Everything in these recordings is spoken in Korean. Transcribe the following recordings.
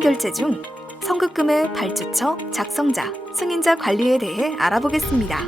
상생결제 중 선급금의 발주처, 작성자, 승인자 관리에 대해 알아보겠습니다.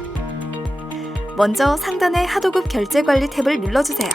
먼저 상단의 하도급 결제 관리 탭을 눌러주세요.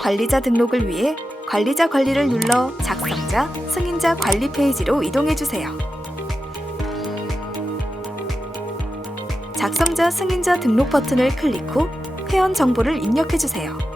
관리자 등록을 위해 관리자 관리를 눌러 작성자, 승인자 관리 페이지로 이동해주세요. 작성자, 승인자 등록 버튼을 클릭 후 회원 정보를 입력해주세요.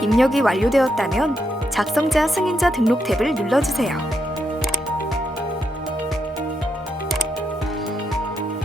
입력이 완료되었다면 작성자 승인자 등록 탭을 눌러주세요.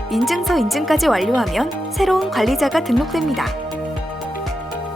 인증서 인증까지 완료하면 새로운 관리자가 등록됩니다.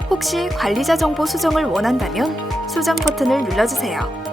혹시 관리자 정보 수정을 원한다면 수정 버튼을 눌러주세요.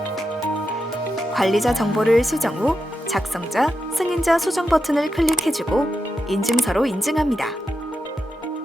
관리자 정보를 수정 후 작성자, 승인자 수정 버튼을 클릭해주고 인증서로 인증합니다.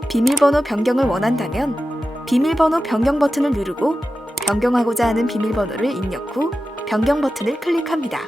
비밀번호 변경을 원한다면 비밀번호 변경 버튼을 누르고 변경하고자 하는 비밀번호를 입력 후 변경 버튼을 클릭합니다.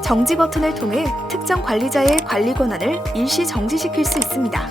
정지 버튼을 통해 특정 관리자의 관리 권한을 일시 정지시킬 수 있습니다.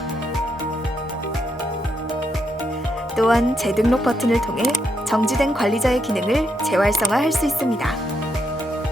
또한 재등록 버튼을 통해 정지된 관리자의 기능을 재활성화할 수 있습니다.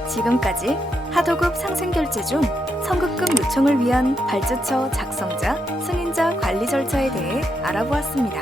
지금까지 하도급 상생결제 중 선급금 요청을 위한 발주처 작성자, 승인자 관리 절차에 대해 알아보았습니다.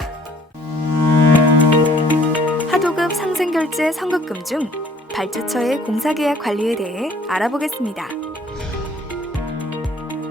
하도급 상생결제 선급금 중 발주처의 공사계약 관리에 대해 알아보겠습니다.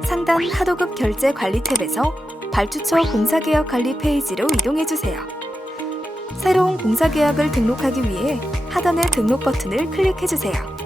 상단 하도급 결제 관리 탭에서 발주처 공사계약 관리 페이지로 이동해주세요. 새로운 공사계약을 등록하기 위해 하단의 등록 버튼을 클릭해주세요.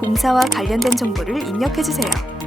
공사와 관련된 정보를 입력해주세요.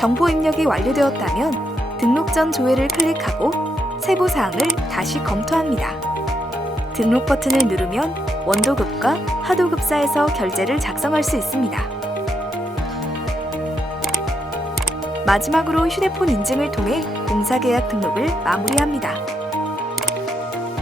정보 입력이 완료되었다면 등록 전 조회를 클릭하고 세부 사항을 다시 검토합니다. 등록 버튼을 누르면 원도급과 하도급사에서 결제를 작성할 수 있습니다. 마지막으로 휴대폰 인증을 통해 공사계약 등록을 마무리합니다.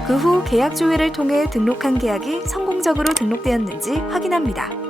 그 후 계약 조회를 통해 등록한 계약이 성공적으로 등록되었는지 확인합니다.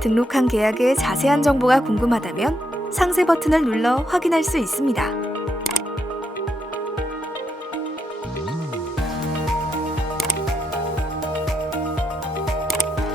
등록한 계약의 자세한 정보가 궁금하다면 상세 버튼을 눌러 확인할 수 있습니다.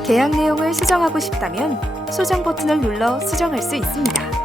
계약 내용을 수정하고 싶다면 수정 버튼을 눌러 수정할 수 있습니다.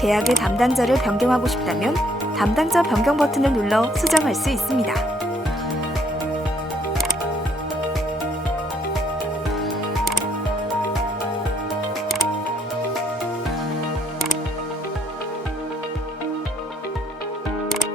계약의 담당자를 변경하고 싶다면 담당자 변경 버튼을 눌러 수정할 수 있습니다.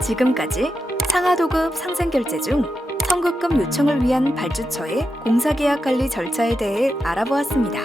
지금까지 상하도급 상생결제 중 선급금 요청을 위한 발주처의 공사계약 관리 절차에 대해 알아보았습니다.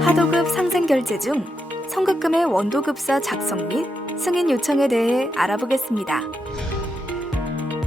하도급 상생결제 중 선급금의 원도급사 작성 및 승인 요청에 대해 알아보겠습니다.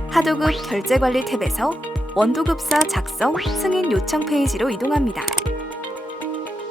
하도급 결제 관리 탭에서 원도급사 작성 승인 요청 페이지로 이동합니다.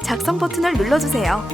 작성 버튼을 눌러주세요.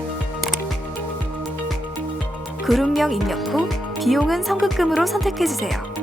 그룹명 입력 후 비용은 선급금으로 선택해주세요.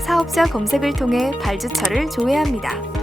사업자 검색을 통해 발주처를 조회합니다.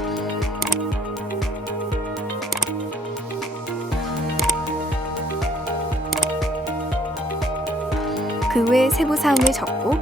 그 외 세부 사항을 적고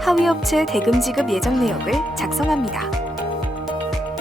하위 업체 대금 지급 예정 내역을 작성합니다.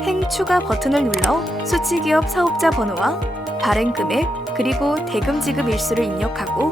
행 추가 버튼을 눌러 수치 기업 사업자 번호와 발행 금액 그리고 대금 지급 일수를 입력하고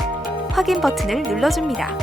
확인 버튼을 눌러줍니다.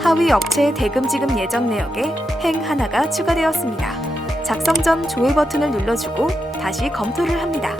하위 업체 대금 지급 예정 내역에 행 하나가 추가되었습니다. 작성 전 조회 버튼을 눌러주고 다시 검토를 합니다.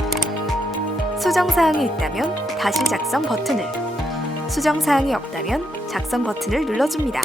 수정 사항이 있다면 다시 작성 버튼을, 수정 사항이 없다면 작성 버튼을 눌러줍니다.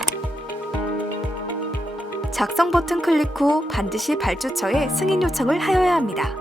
작성 버튼 클릭 후 반드시 발주처에 승인 요청을 하여야 합니다.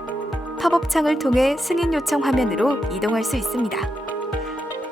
팝업 창을 통해 승인 요청 화면으로 이동할 수 있습니다.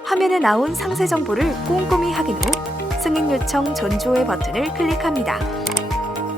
화면에 나온 상세 정보를 꼼꼼히 확인 후 승인 요청 전조의 버튼을 클릭합니다.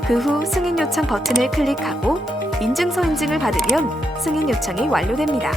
그 후 승인 요청 버튼을 클릭하고 인증서 인증을 받으면 승인 요청이 완료됩니다.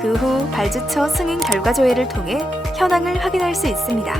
그 후 발주처 승인 결과 조회를 통해 현황을 확인할 수 있습니다.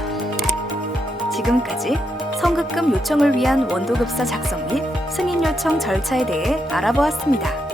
지금까지 성급금 요청을 위한 원도급사 작성 및 승인 요청 절차에 대해 알아보았습니다.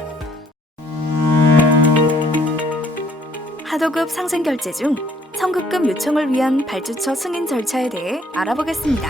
하도급 상생 결제 중 성급금 요청을 위한 발주처 승인 절차에 대해 알아보겠습니다.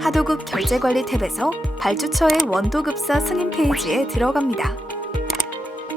하도급 결제 관리 탭에서 발주처의 원도급사 승인 페이지에 들어갑니다.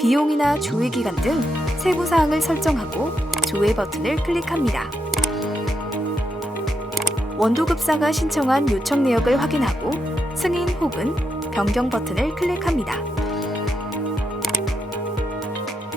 비용이나 조회 기간 등 세부 사항을 설정하고 조회 버튼을 클릭합니다. 원도급사가 신청한 요청 내역을 확인하고 승인 혹은 변경 버튼을 클릭합니다.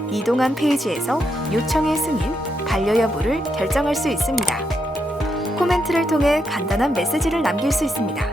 이동한 페이지에서 요청의 승인, 반려 여부를 결정할 수 있습니다. 코멘트를 통해 간단한 메시지를 남길 수 있습니다.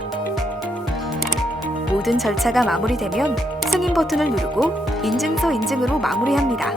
모든 절차가 마무리되면 승인 버튼을 누르고 인증서 인증으로 마무리합니다.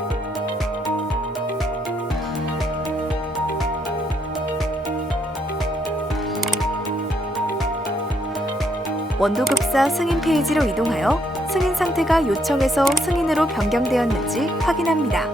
원도급사 승인 페이지로 이동하여 승인 상태가 요청에서 승인으로 변경되었는지 확인합니다.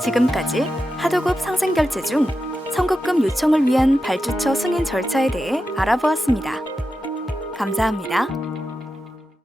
지금까지 하도급 상생 결제 중 선급금 요청을 위한 발주처 승인 절차에 대해 알아보았습니다. 감사합니다.